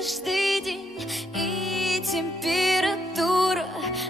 каждый день И температура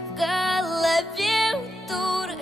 в голове у туры.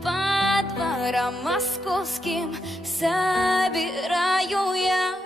По дворам московским собираю я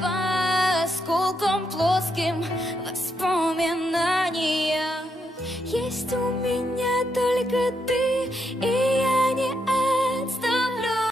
По осколкам плоским воспоминания. Есть у меня только ты и я не отступлю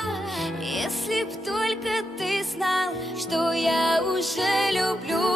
Если б только ты знал, что я уже люблю.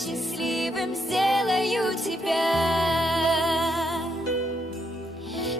счастливым сделаю тебя,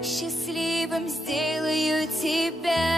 счастливым сделаю тебя.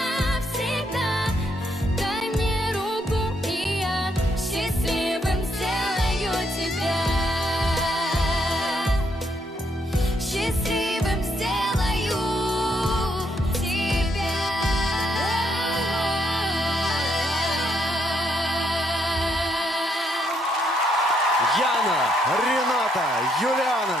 Яна, Рената, Юлиана.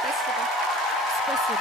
Спасибо. Спасибо.